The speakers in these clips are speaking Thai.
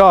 ก็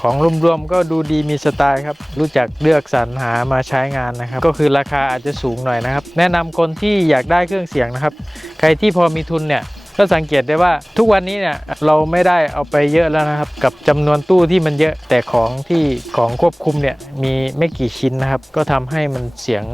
ของรวมๆก็ดูดีมีสไตล์ครับ รู้จักเลือกสรรหามาใช้งานนะครับ ก็คือราคาอาจจะสูงหน่อยนะครับ แนะนำคนที่อยากได้เครื่องเสียงนะครับ ใครที่พอมีทุนเนี่ยก็สังเกตได้ว่าทุกวันนี้เนี่ยเราไม่ได้เอาไปเยอะแล้วนะครับ กับจำนวนตู้ที่มันเยอะแต่ของที่ของควบคุมเนี่ยมีไม่กี่ชิ้นนะครับ ก็ทำให้มันเสียง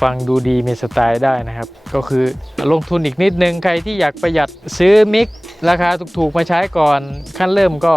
ฟังดูดีมีสไตล์ได้นะครับ ก็คือลงทุนอีกนิดนึงใครที่อยากประหยัดซื้อมิกราคาถูกๆมาใช้ก่อนขั้นเริ่มก็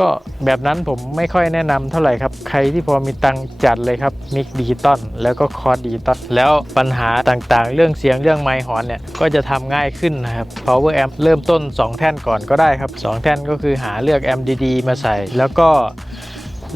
ก็แบบนั้นผมไม่ค่อยแนะนำเท่าไหร่ครับ ใครที่พอมีตังจัดเลยครับมิกดิจิตอลแล้วก็คอร์ดดิจิตอลแล้วปัญหาต่างๆ เรื่องเสียงเรื่องไมค์หอนเนี่ย ก็จะทำง่ายขึ้นนะครับ power amp เริ่มต้น 2 แท่นก่อนก็ได้ครับ 2 แท่นก็คือหาเลือกแอมดีๆมาใส่ แล้วก็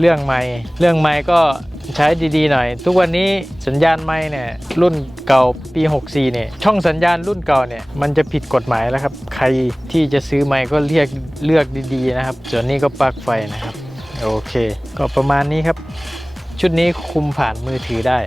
เรื่องไมค์เรื่องไมค์ก็ ใช้ดีๆหน่อย ทุกวันนี้สัญญาณไม่เนี่ยรุ่นเก่าปี 64เนี่ยช่องสัญญาณรุ่นเก่าเนี่ยมันจะผิดกฎหมายแล้วครับ ใครที่จะซื้อไม้ก็เรียกเลือกดีๆนะครับ ส่วนนี้ก็ปลั๊กไฟนะครับ โอเค ก็ประมาณนี้ครับ ชุดนี้คุมผ่านมือถือได้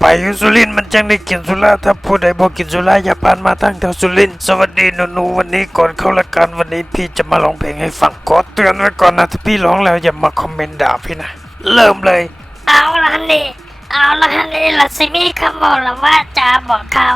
ไปอยู่สุรินทร์มันจังได้กินสุราถ้าผู้ใดบอกกินสุราอย่าปานมาตั้งแถวสุรินทร์สวัสดีหนูๆวันนี้ก่อนเข้ารายการวันนี้พี่จะมาร้องเพลงให้ฟังขอเตือนไว้ก่อนนะถ้าพี่ร้องแล้วอย่ามาคอมเมนต์ด่าพี่นะเริ่มเลย เอาละนี่เอาละนี่ละสิมีคำบอกละว่าจะบอกข่าว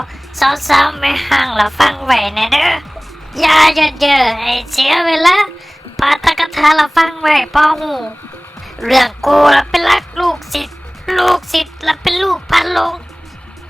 สาวๆไม่ห่างละฟังไว้แน่เด้อย่าเยอะเยอะให้เสียเวลาปาตะกะทาละฟังไว้อหูเรื่องกูละเป็นรักลูกศิษย์ ลูกศิษย์ละเป็นลูกพันลง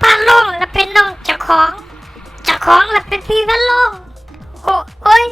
พันลงละเป็นน้องเจ้าของเจ้าของละเป็นพี่พันลงโอ้โอ้ย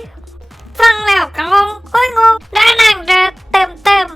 ฟังแล้วก็งงโอ้ยงงได้นั่งเดินเติมเติม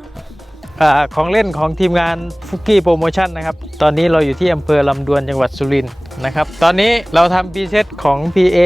อาของเล่นของทีมงานฟุกกี้โปรโมชั่นนะครับ ตอนนี้เราอยู่ที่อำเภอลำดวนจังหวัดสุรินทร์นะครับ ตอนนี้เราทำพีเซตของ PA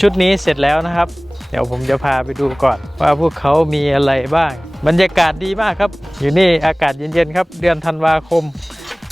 ชุดนี้เสร็จแล้วนะครับ เดี๋ยวผมจะพาไปดูก่อน ว่าพวกเขามีอะไรบ้าง บรรยากาศดีมากครับ อยู่นี่อากาศเย็นๆครับ เดือนธันวาคม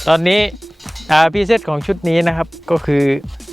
ตอนนี้อาพรีเซตของชุดนี้นะครับก็คือ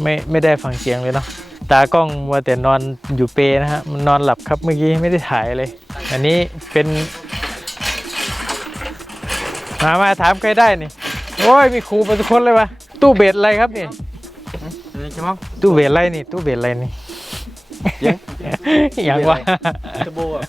ไม่ไม่ได้ฟังเสียงเลยเนาะตากล้องมัวแต่นอนอยู่เปนะฮะมันนอนหลับครับเมื่อกี้ไม่ได้ถ่ายเลย อันนี้เป็น มามาถามใครได้นี่โอ้ยมีครูไปทุกคนเลยวะตู้เบสอะไรครับนี่ใช่มั้งตู้เบสอะไรนี่ตู้เบสอะไรนี่ย อย่างวะเทอร์โบอะ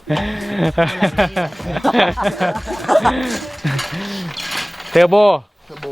เทอร์โบ เทอร์โบ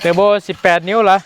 เทอร์โบ 18 นิ้วเหรอ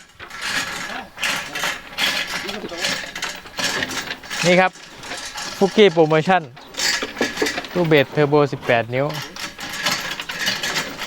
นี่ครับฟุกกี้โปรโมชั่นตู้เบสเทอร์โบ 18 นิ้ว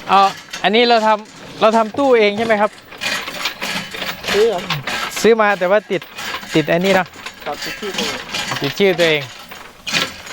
เอาอันนี้เราทำเราทำตู้เองใช่ไหมครับ ซื้อครับ ซื้อมาแต่ว่าติดติดอันนี้เนาะตัดทุกที่เลย ติดชื่อตัวเอง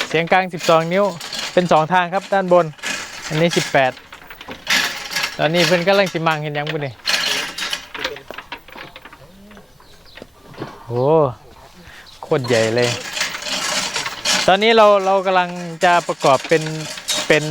เสียงกลาง 12 นิ้วเป็น 2 ทางครับด้านบน อันนี้ 18 ตอนนี้เพิ่อนกำลังสิมังเห็นยังบุนี่โอ้โคตรใหญ่เลย ตอนนี้เราเรากำลังจะประกอบเป็นเป็น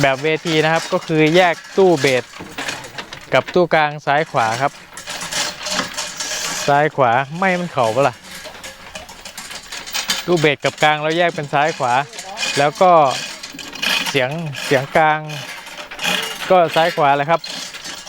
แบบเวทีนะครับ ก็คือแยกตู้เบสกับตู้กลางซ้ายขวาครับ ซ้ายขวาไม่มันเข่าปะล่ะ ตู้เบสกับกลางเราแยกเป็นซ้ายขวา แล้วก็เสียงเสียงกลาง ก็ซ้ายขวาแหละครับ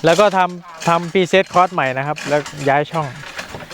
แล้วก็ทำทำพีเซตคอร์สใหม่นะครับ แล้วย้ายช่อง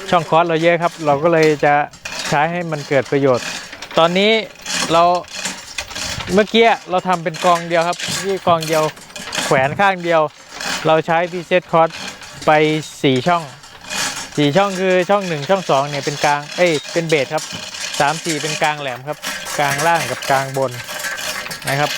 ช่องคอร์สเราเยอะครับ เราก็เลยจะใช้ให้มันเกิดประโยชน์ ตอนนี้เราเมื่อกี้เราทำเป็นกองเดียวครับที่กองเดียวแขวนข้างเดียว เราใช้พีเซตคอร์สไป 4 ช่องสี่ช่องคือช่องหนึ่งช่องสองเนี่ยเป็นกลางเอ้ยเป็นเบสครับ สามสี่เป็นกลางแหลมครับ กลางล่างกับกลางบนนะครับ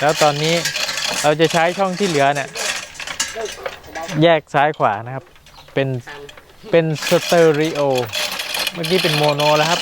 แล้วตอนนี้เราจะใช้ช่องที่เหลือเนี่ยแยกซ้ายขวานะครับ เป็นเป็นสเตอริโอเมื่อกี้เป็นโมโนแล้วครับ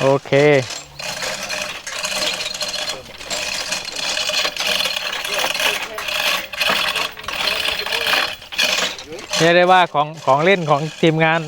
โอเค เรียกได้ว่าของของเล่นของทีมงาน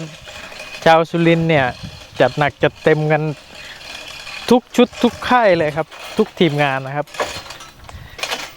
ชาวสุรินเนี่ย จัดหนักจัดเต็มกันทุกชุดทุกค่ายเลยครับ ทุกทีมงานนะครับ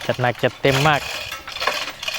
จัดหนักจัดเต็มมาก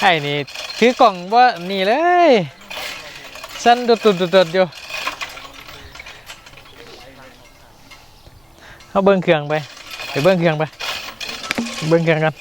ไอ้นี่ถือกล่องว่านี่เลยสั้นดุดดุดดุดอยู่เอาเบิ้งเครื่องไปไปเบิ้งเครื่องไปเบิ้งเครื่องกัน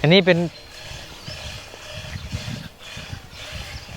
อันนี้เป็น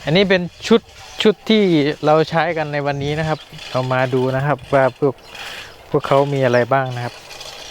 อันนี้เป็นชุด ชุดที่เราใช้กันในวันนี้นะครับเอามาดูนะครับว่าพวกพวกเขามีอะไรบ้างนะครับ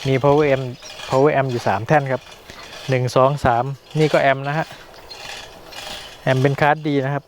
มี power amp power amp อยู่ 3 แท่นครับ 1 2 3 นี่ก็แอมนะฮะ แอมเป็นคาร์ดดีนะครับ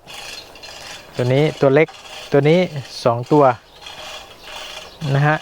ตัวนี้ตัวเล็กตัวนี้ 2 ตัวนะฮะ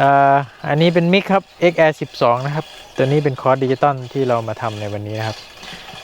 อ่าอันนี้เป็นมิกครับ XR 12 นะครับ ตัวนี้เป็นคอร์ดดิจิตอลที่เรามาทำในวันนี้นะครับ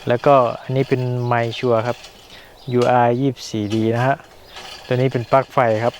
แล้วก็อันนี้เป็นไมชัวครับ UR 24D นะฮะ ตัวนี้เป็นปลั๊กไฟครับ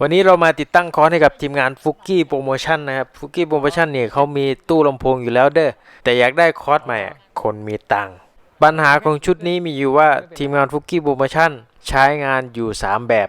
วันนี้เรามาติดตั้งคอร์สให้กับทีมงานฟุกกี้โปรโมชั่นนะครับฟุกกี้โปรโมชั่นเนี่ยเขามีตู้ลำโพงอยู่แล้วเด้อ แต่อยากได้คอร์สใหม่ะคนมีตังค์ ปัญหาของชุดนี้มีอยู่ว่าทีมงานฟุกกี้โปรโมชั่น ใช้งานอยู่ 3 แบบ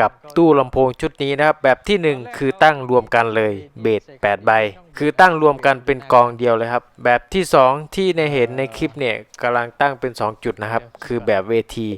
กับตู้ลำโพงชุดนี้นะครับ แบบทีหนึ่1 คือตั้งรวมกันเลยเบส8ใบ คือตั้งรวมกันเป็นกองเดียวเลยครับ แบบที่ 2 ที่ในเห็นในคลิปเนี่ยกำลังตั้งเป็น 2 จุดนะครับ คือแบบเวที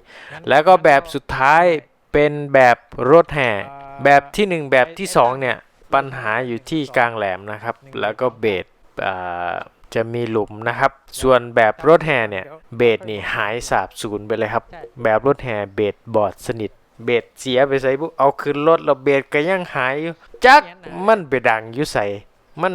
แล้วก็แบบสุดท้ายเป็นแบบรถแห่ แบบทีหนึ่1 แบบที่ 2 เนี่ย ปัญหาอยู่ที่กลางแหลมนะครับ แล้วก็เบสอ่า จะมีหลุมนะครับ ส่วนแบบรถแห่เนี่ยเบสนี่หายสาบสูญไปเลยครับ แบบรถแห่เบสบอดสนิท เบสเสียไปใส่ปุ๊บเอาขึ้นรถแล้วเบสก็ยังหายอยู่จักมันไปดังอยู่ใส่มัน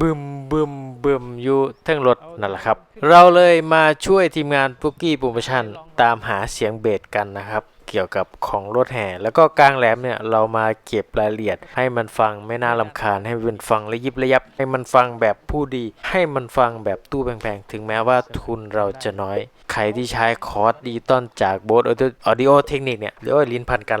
บึมบึมบึมอยู่ทั้งรถนั่นแหละครับ เราเลยมาช่วยทีมงานปุกกี้โปรโมชั่นตามหาเสียงเบสกันนะครับ เกี่ยวกับของรถแห่ แล้วก็กลางแหลมเนี่ยเรามาเก็บรายละเอียด ให้มันฟังไม่น่าลำคาญ ให้มันฟังระยิบระยับ ให้มันฟังแบบผู้ดี ให้มันฟังแบบตู้แพงๆ ถึงแม้ว่าทุนเราจะน้อย ใครที่ใช้คอร์สดิจิตอลจากโบสออดิโอเทคนิคเนี่ยเรียว่าลิ้นพันกัน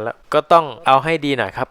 แล้ว ก็ต้องเอาให้ดีหน่อยครับ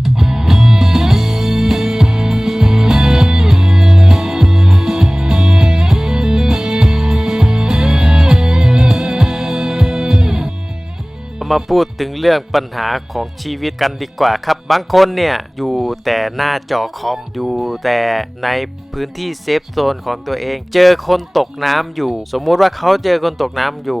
มาพูดถึงเรื่องปัญหาของชีวิตกันดีกว่าครับ บางคนเนี่ยอยู่แต่หน้าจอคอมอยู่แต่ในพื้นที่เซฟโซนของตัวเอง เจอคนตกน้ำอยู่ สมมุติว่าเขาเจอคนตกน้ำอยู่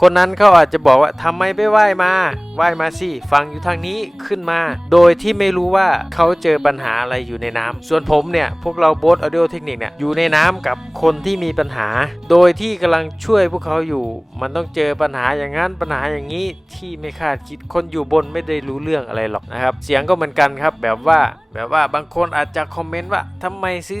คนนั้นเขาอาจจะบอกว่าทำไมไม่ว่ายมาว่ายมาสิฟังอยู่ทางนี้ขึ้นมา โดยที่ไม่รู้ว่าเขาเจอปัญหาอะไรอยู่ในน้ำส่วนผมเนี่ย พวกเราโบสออดิโอเทคนิคเนี่ยอยู่ในน้ำกับคนที่มีปัญหา โดยที่กำลังช่วยพวกเขาอยู่ มันต้องเจอปัญหาอย่างนั้นปัญหาอย่างนี้ที่ไม่คาดคิดคนอยู่บนไม่ได้รู้เรื่องอะไรหรอกนะครับ เสียงก็เหมือนกันครับแบบว่าแบบว่าบางคนอาจจะคอมเมนต์ว่าทำไมซื้อ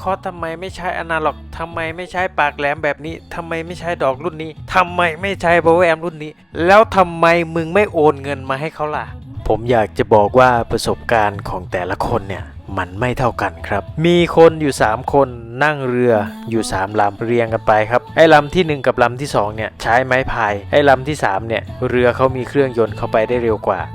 คอร์สทำไมไม่ใช้อนาล็อกทำไมไม่ใช้ปากแหลมแบบนี้ทำไมไม่ใช้ดอกรุ่นนี้ทำไมไม่ใช้โบวแอมรุ่นนี้ แล้วทำไมมึงไม่โอนเงินมาให้เขาล่ะ ผมอยากจะบอกว่าประสบการณ์ของแต่ละคนเนี่ย มันไม่เท่ากันครับ มีคนอยู่ 3 คนนั่งเรืออยู่ 3ลำเรียงกันไปครับไอ้ลำทีหนึ่1 กับลำที่2เนี่ยใช้ไม้พายไอ้ลำที่3เนี่ยเรือเขามีเครื่องยนต์เข้าไปได้เร็วกว่า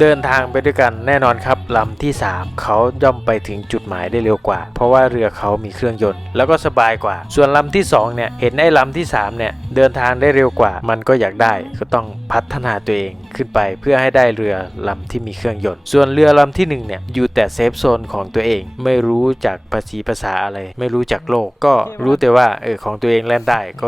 เดินทางไปด้วยกันแน่นอนครับลำที่ 3เขาย่อมไปถึงจุดหมายได้เร็วกว่า เพราะว่าเรือเขามีเครื่องยนต์ แล้วก็สบายกว่า ส่วนลำที่2เนี่ยเห็นไอ้ลำที่3เนี่ยเดินทางได้เร็วกว่า มันก็อยากได้ก็ต้องพัฒนาตัวเองขึ้นไปเพื่อให้ได้เรือลำที่มีเครื่องยนต์ ส่วนเรือลำที่หนึ่งเนี่ยอยู่แต่เซฟโซนของตัวเอง ไม่รู้จักภาษีภาษาอะไร ไม่รู้จักโลกก็รู้แต่ว่าเออของตัวเองเล่นได้ ก็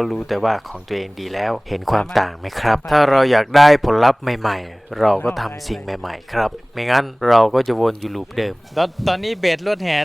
รู้แต่ว่าของตัวเองดีแล้วเห็นความต่างไหมครับ ถ้าเราอยากได้ผลลัพธ์ใหม่ๆ เราก็ทำสิ่งใหม่ ๆ ครับ ไม่งั้นเราก็จะวนอยู่ลูปเดิม ตอนตอนนี้เบสรถแห่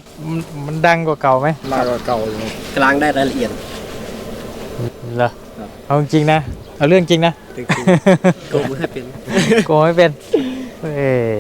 มันดังกว่าเก่าไหมลากว่าเก่าอยู่กลางได้รายละเอียดเหรอเอาจริงๆนะเอาเรื่องจริงนะจริงๆโกงให้เป็นโกงไม่เป็นเอ้ย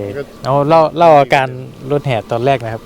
เอาเล่าเล่าอาการรถแห่ตอนแรกนะครับ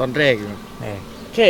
ตอนแรกอยู่เออแค่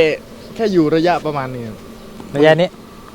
แค่อยู่ระยะประมาณนี้ครับระยะนี้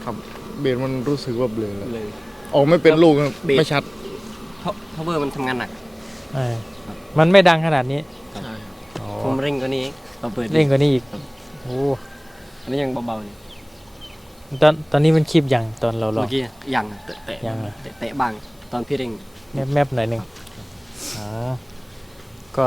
ครับเบสมันรู้สึกว่าเบลอแล้วเลยออกไม่เป็นลูกครับเบส ไม่ชัดเพราะเพราะเบอร์มันทำงานหนัก เออมันไม่ดังขนาดนี้ใช่ครับอ๋อผมเร่งกว่านี้เราเปิดเร่งกว่านี้อีกโอ้อันนี้ยังเบาๆนี่ตอนตอนนี้มันคีบยังตอนเราลอเมื่ง อกี้ยังเตะเตะยังเหรอเตะเตะบางตอนพี่เร่ง แมบแมบหน่อยหนึ่งอ๋อก็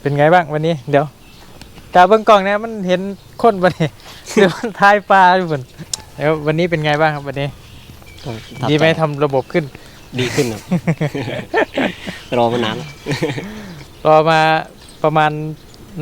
เป็นไงบ้างวันนี้ เดี๋ยว กาเบิ้งกล้องเนี่ยมันเห็นคนบ่เนี่ยหรือมันทายปลาอยู่บนแล้ววันนี้เป็นไงบ้างครับวันนี้ก็ทับดีไหมใจทำระบบขึ้น ดีขึ้นครับ รอมานานแล้วรอมาประมาณ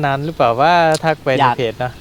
นานหรือเปล่าว่าทักไปในอยากเพจเนอะ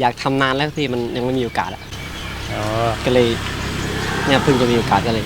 อยากทำนานแล้วที่มันยังไม่มีโอกาสอะอ๋อก็เลยเนี่ยเพิ่งจะมีโอกาสก็เลย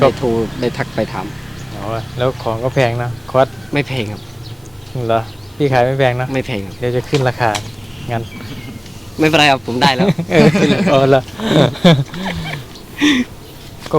ก็ได้โทรได้ทักไปถามอ๋อแล้วของก็แพงนะคอสไม่แพงครับเหรอ พี่ขายไม่แพงนะไม่แพงครับ เดี๋ยวจะขึ้นราคางั้น ไม่เป็นไรครับผมได้แล้ว เออเออละ ก็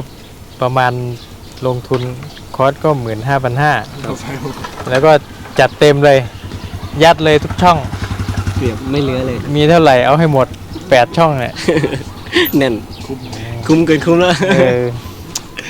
ประมาณลงทุนคอร์สก็หมื่นห้าพันห้าแล้วก็จัดเต็มเลย ยัดเลยทุกช่องเกือบไม่เหลือเลย มีเท่าไหร่เอาให้หมดแปดช่องเนี่ยแน่น คุ้มเกินคุ้มแล้ว เออ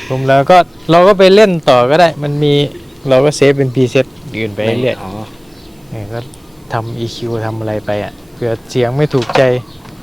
ผมแล้วก็เราก็ไปเล่นต่อก็ได้ มันมีเราก็เซฟเป็นพรีเซตอื่นไปเรื่อยอ๋อๆ เออก็ทำ EQ ทำอะไรไปอะเผื่อเสียงไม่ถูกใจ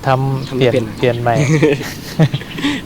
ทำเปลี่ยนเปลี่ยนใหม่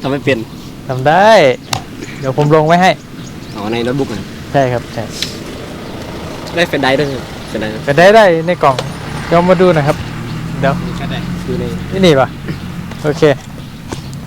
ทำไม่เป็นทำได้ เดี๋ยวผมลงไว้ให้ อ๋อในโน้ตบุ๊กนะใช่ครับใช่ได้เฟนไดด้วยเฟนไดก็ได้ได้ในกล่องลองมาดูหนะครับ เดี๋ยวอยู่ใน นี่นี่ปะโอเค